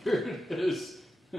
there it is.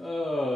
oh,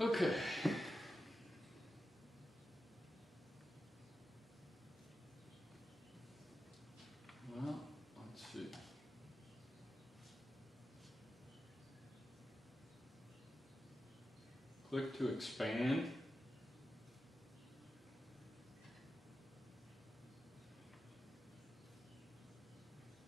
Okay. Well, let's see. Click to expand.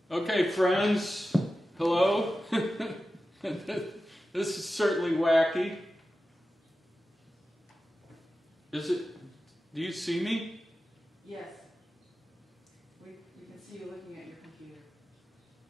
Okay, friends. Hello. this is certainly wacky. Is it? Do you see me? Yes. We, we can see you looking at your computer.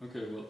Okay, well.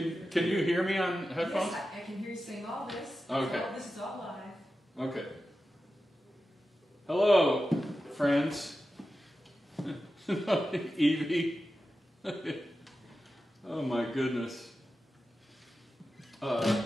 Can, can you hear me on headphones? Yes, I, I can hear you saying all this. Okay. all- This is all live. Okay. Hello, friends. Evie. oh my goodness. Uh,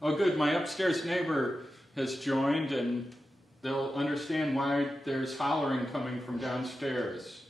oh, good. My upstairs neighbor has joined, and they'll understand why there's hollering coming from downstairs.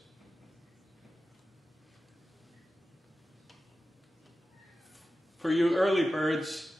For you early birds,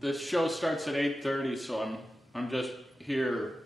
the show starts at 8:30, so I'm I'm just here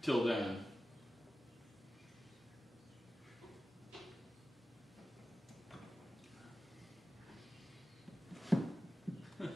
till then.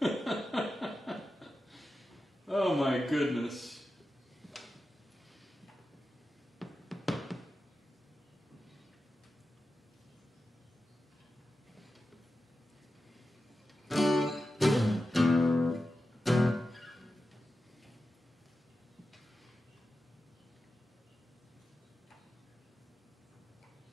oh my goodness.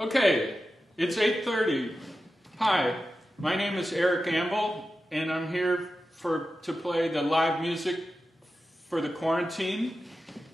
Okay, it's 8:30. Hi, my name is Eric Ambel, and I'm here for to play the live music for the quarantine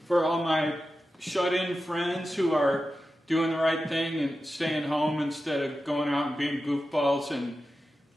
for all my shut-in friends who are doing the right thing and staying home instead of going out and being goofballs and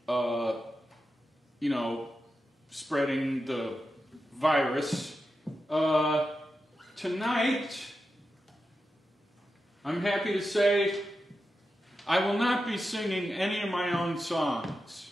uh, you know spreading the virus. Uh, tonight, I'm happy to say I will not be singing any of my own songs.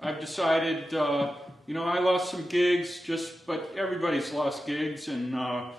I've decided, uh, you know, I lost some gigs, just but everybody's lost gigs, and uh,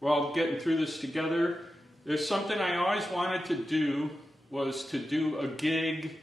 we're all getting through this together. There's something I always wanted to do was to do a gig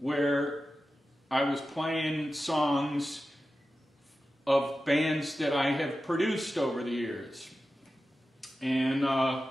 where I was playing songs of bands that I have produced over the years. And uh,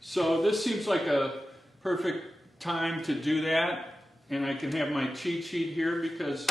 so this seems like a perfect time to do that. And I can have my cheat sheet here because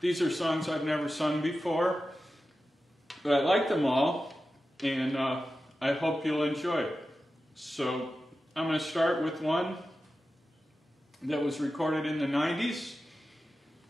these are songs I've never sung before. But I like them all, and uh, I hope you'll enjoy it. So I'm going to start with one that was recorded in the 90s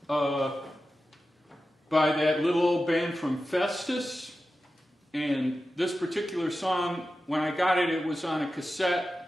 uh, by that little old band from Festus. And this particular song, when I got it, it was on a cassette.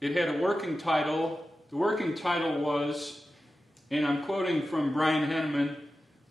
It had a working title. The working title was, and I'm quoting from Brian Henneman,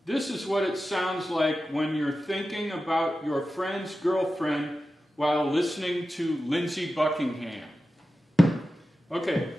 this is what it sounds like when you're thinking about your friend's girlfriend while listening to Lindsey Buckingham. Okay.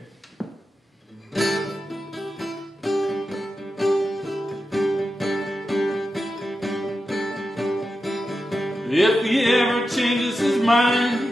If he ever changes his mind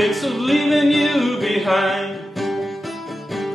thinks of leaving you behind,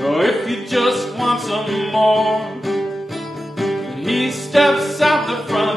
or if you just want some more, he steps out the front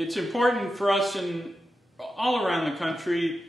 it's important for us in all around the country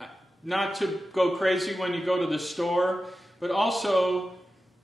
uh, not to go crazy when you go to the store, but also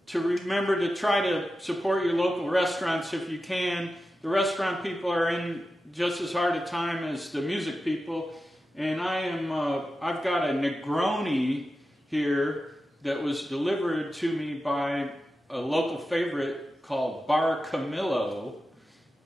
to remember to try to support your local restaurants if you can. The restaurant people are in just as hard a time as the music people. And I am, uh, I've got a Negroni here that was delivered to me by a local favorite called Bar Camillo.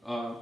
Uh,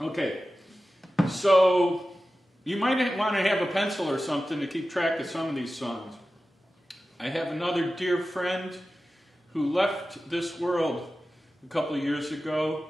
okay, so you might want to have a pencil or something to keep track of some of these songs. I have another dear friend who left this world a couple of years ago.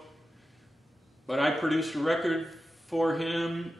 But I produced a record for him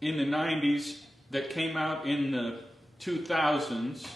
in the 90s that came out in the 2000s.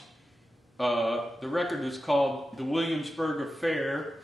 Uh, the record was called The Williamsburg Affair,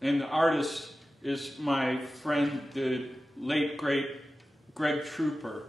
and the artist is my friend, the late great Greg Trooper.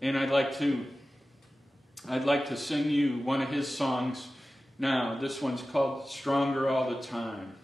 And I'd like to I'd like to sing you one of his songs now. This one's called Stronger All the Time.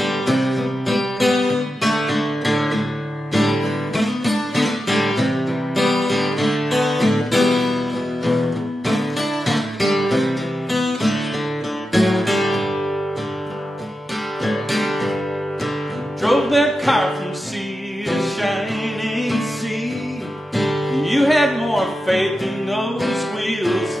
Faith in those wheels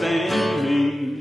me.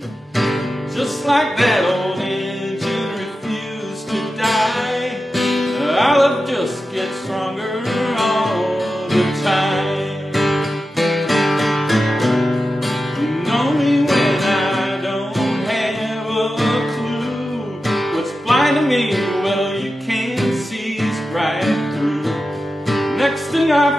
Just like that old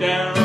down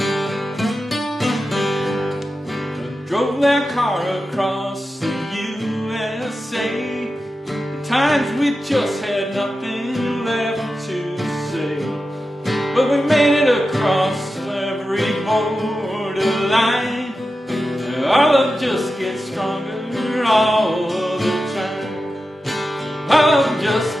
just get stronger all the time. Love just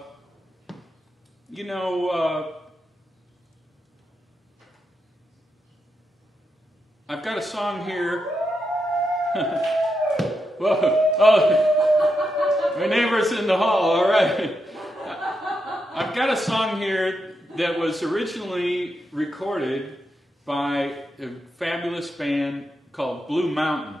called Blue Mountain.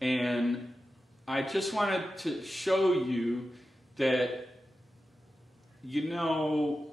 And I just wanted to show you that, you know,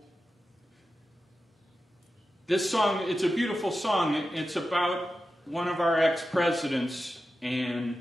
this song, it's a beautiful song. It's about one of our ex presidents, and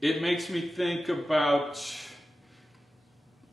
it makes me think about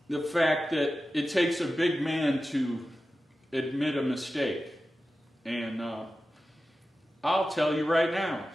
the fact that it takes a big man to admit a mistake. And uh, I'll tell you right now,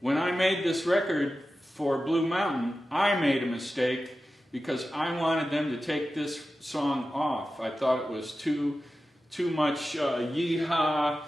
when I made this record for Blue Mountain, I made a mistake because I wanted them to take this song off. I thought it was too too much uh, yeehaw,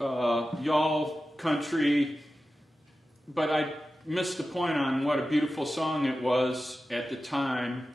uh, y'all country, but I missed the point on what a beautiful song it was at the time.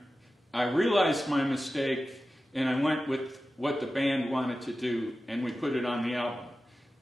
I realized my mistake and I went with what the band wanted to do and we put it on the album.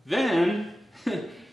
Then,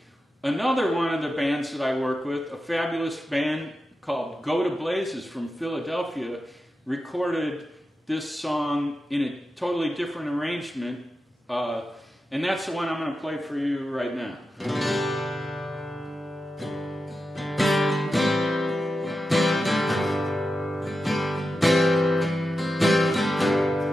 another one of the bands that I work with, a fabulous band called Go to Blazes from Philadelphia, recorded this song in a totally different arrangement. Uh, and that's the one I'm going to play for you right now.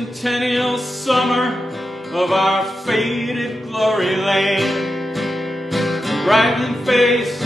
Bicentennial summer of our faded glory brightening face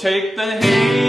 take the hand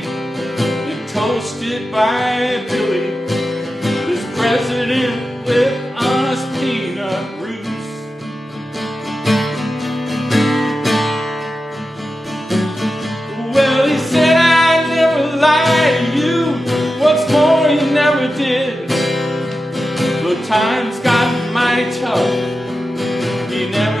Times got mighty tough. He never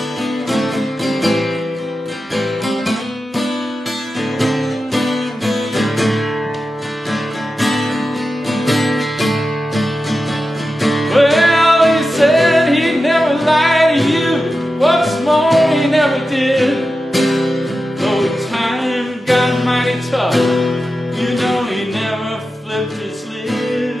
you know he never flipped his lid.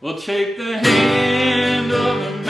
Well, take the hand of a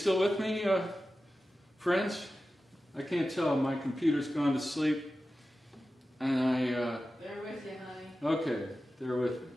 still with me, uh, friends? I can't tell. My computer's gone to sleep. And I, uh, They're with you, honey. okay, they're with me.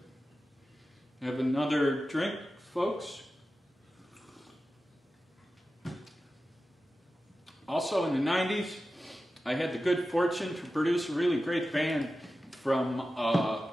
Have another drink, folks? Also in the 90s, I had the good fortune to produce a really great band from, uh,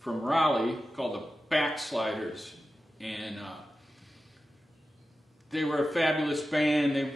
from Raleigh called the Backsliders. And uh, they were a fabulous band. They,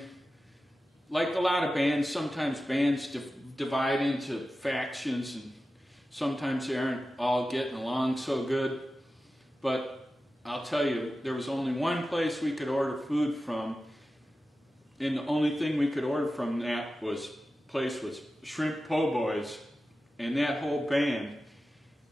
like a lot of bands, sometimes bands div- divide into factions and sometimes they aren't all getting along so good. But I'll tell you, there was only one place we could order food from, and the only thing we could order from that was place was Shrimp Po' Boys, and that whole band,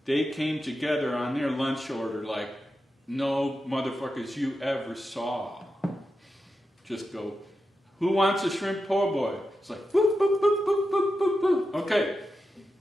they came together on their lunch order like no motherfuckers you ever saw. Just go, who wants a shrimp po' boy? It's like, boop, boop, boop, boop, boop, boop, boop. Okay,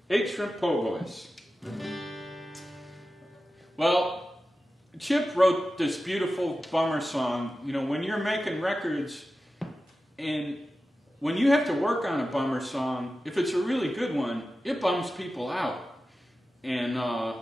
eight shrimp po' boys. Well, Chip wrote this beautiful bummer song. You know, when you're making records and when you have to work on a bummer song, if it's a really good one, it bums people out. And uh,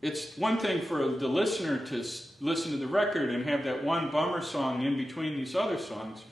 it's one thing for the listener to listen to the record and have that one bummer song in between these other songs.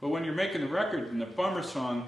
But when you're making the record and the bummer song,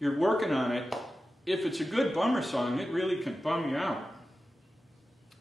you're working on it. If it's a good bummer song, it really can bum you out.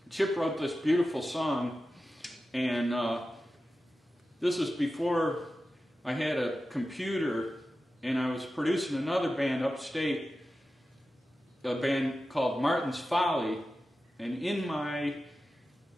Chip wrote this beautiful song, and uh, this was before I had a computer, and I was producing another band upstate, a band called Martin's Folly, and in my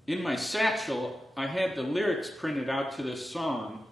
in my satchel I had the lyrics printed out to this song,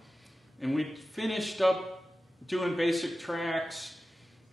and we finished up doing basic tracks,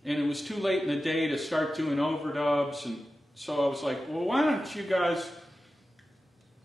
and it was too late in the day to start doing overdubs, and so I was like, well, why don't you guys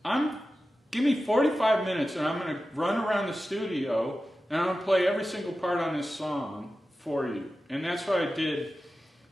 I'm give me 45 minutes and I'm going to run around the studio and I'm going to play every single part on this song for you. And that's what I did.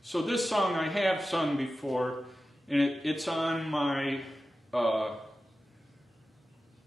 So this song I have sung before, and it, it's on my uh,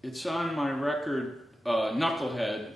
it's on my record uh, Knucklehead,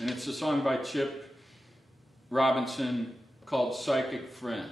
and it's a song by Chip Robinson called Psychic Friend.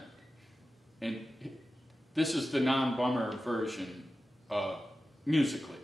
And this is the non-bummer version uh, musically.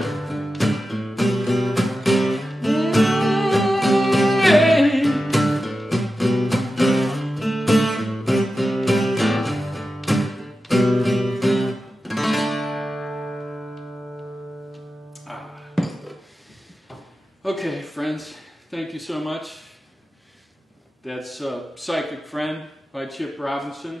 By Chip Robinson.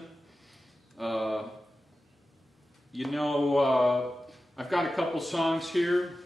Uh, you know, uh, I've got a couple songs here.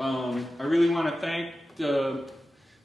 Um, I really want to thank uh,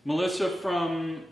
Melissa from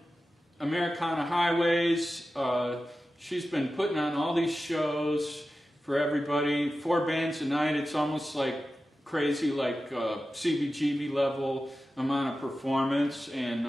Americana Highways. Uh, she's been putting on all these shows for everybody. Four bands a night. It's almost like crazy, like uh, CBGB level amount of performance. And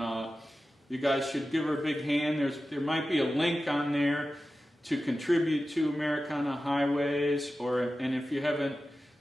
you guys should give her a big hand. There's there might be a link on there to contribute to Americana Highways, or and if you haven't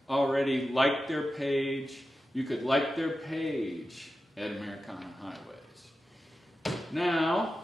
already liked their page, you could like their page at Americana Highways. Now,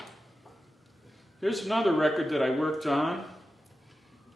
here's another record that I worked on.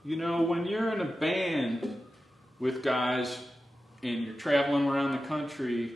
You know, when you're in a band with guys and you're traveling around the country,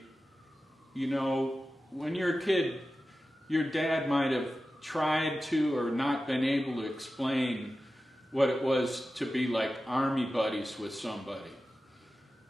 you know, when you're a kid, your dad might have tried to or not been able to explain what it was to be like army buddies with somebody.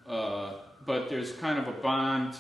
Uh, but there's kind of a bond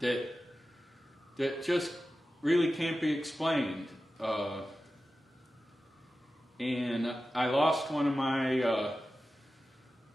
that that just really can't be explained. Uh, and I lost one of my uh,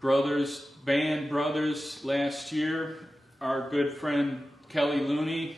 brothers, band brothers, last year. Our good friend Kelley Looney.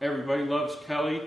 Everybody loves Kelley.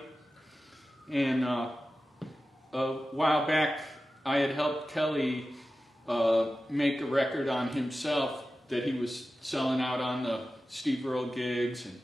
And uh, a while back, I had helped Kelley uh, make a record on himself that he was selling out on the Steve Earle gigs, and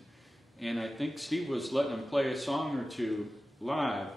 and I think Steve was letting him play a song or two live.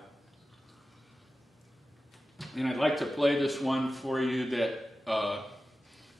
And I'd like to play this one for you that uh,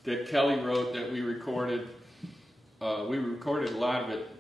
that Kelley wrote that we recorded. Uh, we recorded a lot of it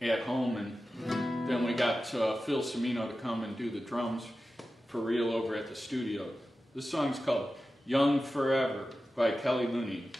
at home, and then we got uh, Phil Semino to come and do the drums for real over at the studio. This song's called Young Forever by Kelley Looney.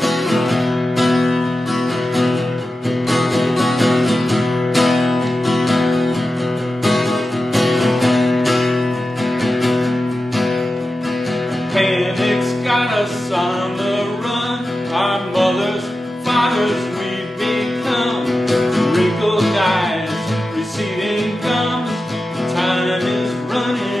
Time is running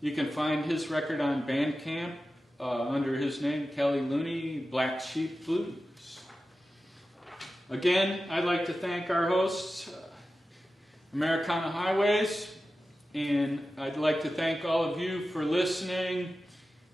You can find his record on Bandcamp uh, under his name, Kelley Looney, Black Sheep Blues. Again, I'd like to thank our hosts, uh, Americana Highways, and I'd like to thank all of you for listening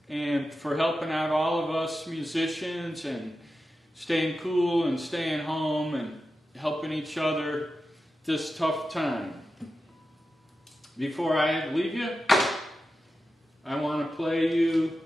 and for helping out all of us musicians and staying cool and staying home and helping each other this tough time. Before I leave you, I want to play you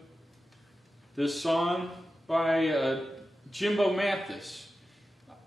this song by uh, Jimbo Mathus.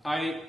I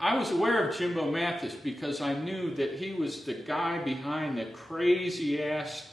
I was aware of Jimbo Mathus because I knew that he was the guy behind the crazy ass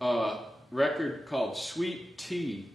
uh, record called Sweet Tea.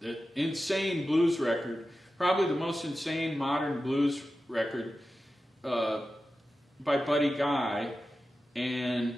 The insane blues record, probably the most insane modern blues record uh, by Buddy Guy. And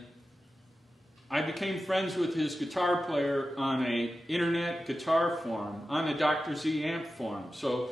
I became friends with his guitar player on a internet guitar forum, on the Dr. Z amp forum. So,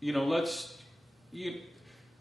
you know, let's you,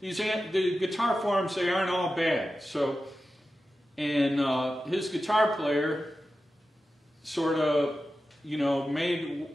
these amp, the guitar forums they aren't all bad. So, and uh, his guitar player sort of, you know, made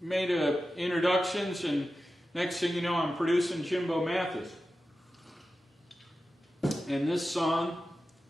made uh, introductions, and next thing you know, I'm producing Jimbo Mathus. And this song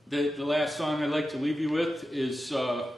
the, the last song I'd like to leave you with is uh,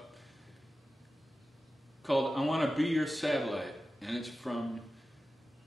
called I Want to Be Your Satellite, and it's from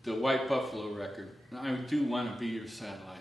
the White Buffalo record. I do want to be your satellite.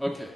Okay.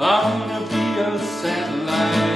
I wanna be a satellite.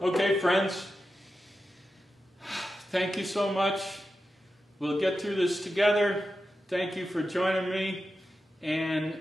Okay, friends. Thank you so much. We'll get through this together. Thank you for joining me. And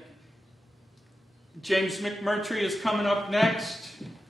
James McMurtry is coming up next.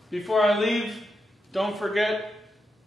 Before I leave, don't forget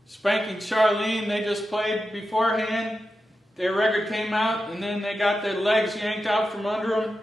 Spanking Charlene. They just played beforehand. Their record came out, and then they got their legs yanked out from under them.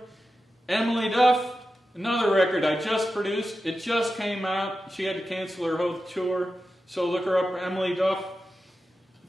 Emily Duff, Another record I just produced. It just came out. She had to cancel her whole tour. So look her up, Emily Duff.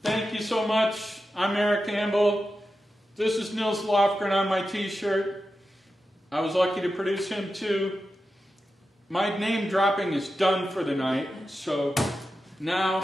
Thank you so much. I'm Eric Ambel. This is Nils Lofgren on my t-shirt. I was lucky to produce him too. My name dropping is done for the night. So now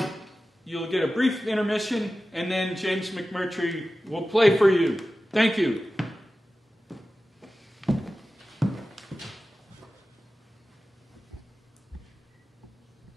you'll get a brief intermission, and then James McMurtry will play for you. Thank you.